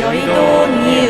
よりど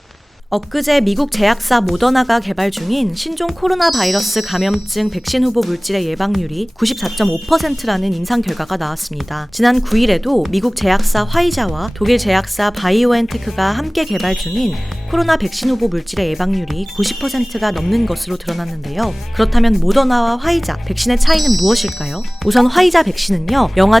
엊그제 미국 제약사 모더나가 개발 중인 신종 코로나 바이러스 감염증 백신 후보 물질의 예방률이 94.5%라는 임상 결과가 나왔습니다. 지난 9일에도 미국 제약사 화이자와 독일 제약사 바이오엔테크가 함께 개발 중인 코로나 백신 후보 물질의 예방률이 90%가 넘는 것으로 드러났는데요. 그렇다면 모더나와 화이자 백신의 차이는 무엇일까요? 우선 화이자 백신은요, 영하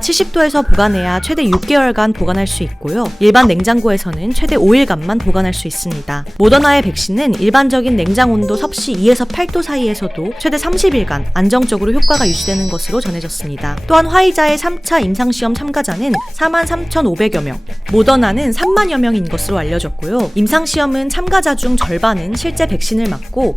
70도에서 보관해야 최대 6개월간 보관할 수 있고요. 일반 냉장고에서는 최대 5일간만 보관할 수 있습니다. 모더나의 백신은 일반적인 냉장 온도 섭씨 2에서 8도 사이에서도 최대 30일간 안정적으로 효과가 유지되는 것으로 전해졌습니다. 또한 화이자의 3차 임상시험 참가자는 4만 3,500여 명, 모더나는 3만여 명인 것으로 알려졌고요. 임상시험은 참가자 중 절반은 실제 백신을 맞고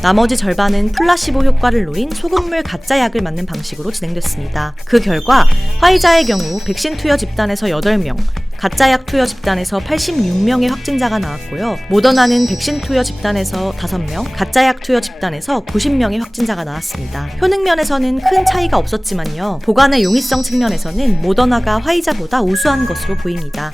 나머지 절반은 플라시보 효과를 노린 소금물 가짜 약을 맞는 방식으로 진행됐습니다. 그 결과 화이자의 경우 백신 투여 집단에서 8명, 가짜약 투여 집단에서 86명의 확진자가 나왔고요. 모더나는 백신 투여 집단에서 5명, 가짜약 투여 집단에서 90명의 확진자가 나왔습니다. 효능 면에서는 큰 차이가 없었지만요. 보관의 용이성 측면에서는 모더나가 화이자보다 우수한 것으로 보입니다.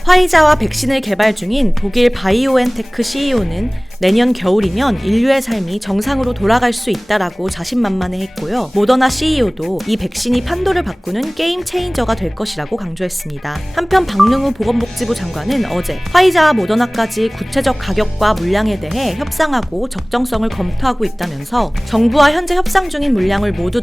화이자와 백신을 개발 중인 독일 바이오엔테크 CEO는 내년 겨울이면 인류의 삶이 정상으로 돌아갈 수 있다라고 자신만만해 했고요. 모더나 CEO도 이 백신이 판도를 바꾸는 게임 체인저가 될 것이라고 강조했습니다. 한편 박능우 보건복지부 장관은 어제 화이자와 모더나까지 구체적 가격과 물량에 대해 협상하고 적정성을 검토하고 있다면서 정부와 현재 협상 중인 물량을 모두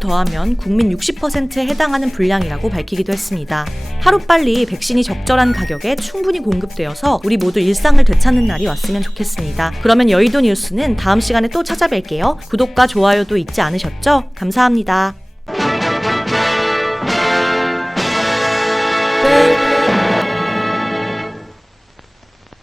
더하면 국민 60%에 해당하는 분량이라고 밝히기도 했습니다. 하루빨리 백신이 적절한 가격에 충분히 공급되어서 우리 모두 일상을 되찾는 날이 왔으면 좋겠습니다. 그러면 여의도 뉴스는 다음 시간에 또 찾아뵐게요. 구독과 좋아요도 잊지 않으셨죠? 감사합니다.